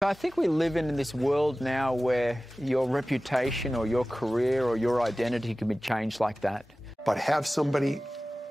I think we live in this world now where your reputation or your career or your identity can be changed like that. But have somebody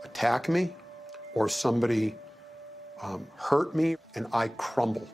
attack me or somebody um, hurt me and I crumble,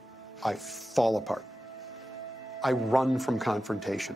I fall apart. I run from confrontation.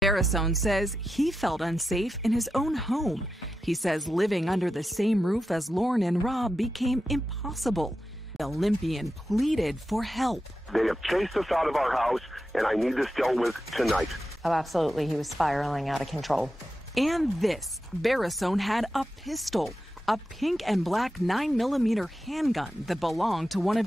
Barisone says he felt unsafe in his own home. He says living under the same roof as Lauren and Rob became impossible. The Olympian pleaded for help. They have chased us out of our house, and I need this dealt with tonight. Oh, absolutely. He was spiraling out of control. And this Barisone had a pistol, a pink and black 9mm handgun that belonged to one of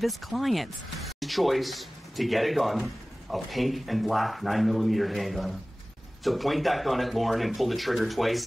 his clients. Choice to get a gun, a pink and black 9mm handgun, to point that gun at Lauren and pull the trigger twice.